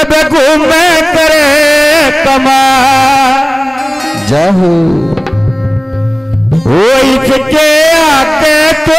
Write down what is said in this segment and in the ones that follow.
कब घूम करे कमा। जाहू के आते तो।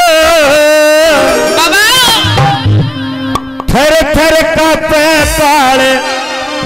थर थर का पैपाड़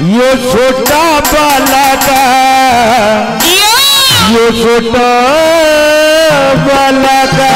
यो छोटा बाला का यो छोटा बाला का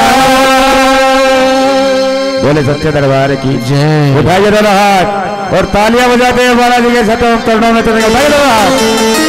बोले सच्चे दरबार की जय। भाई जरा हाथ। और तालियाँ बजाते हैं बालाजी के सतम चरणों में तो निकल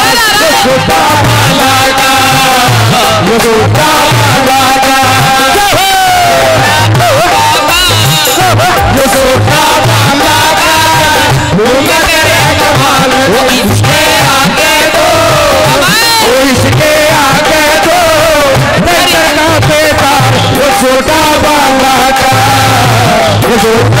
Oh,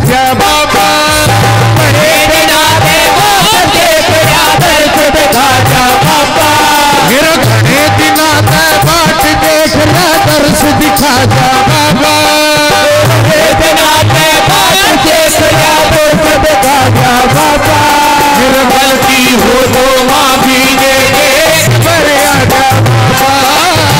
gracias.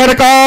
सरकार